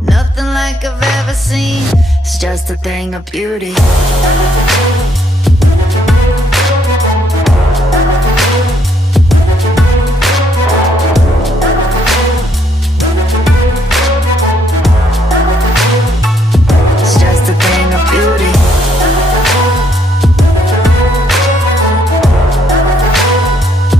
Nothing like I've ever seen. It's just a thing of beauty.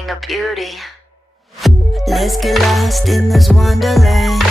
Thing of beauty. Let's get lost in this wonderland.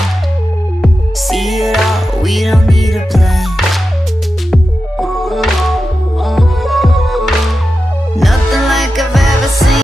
See it all, we don't need a plan.